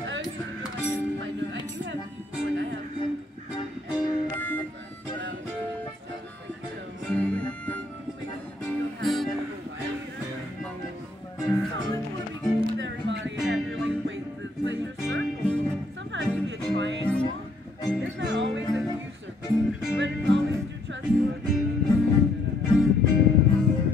Oh, I do have.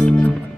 Ha ha ha ha.